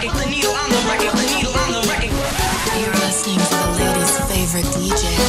record. The needle on the record. The needle on the record. You're listening to the lady's favorite DJ.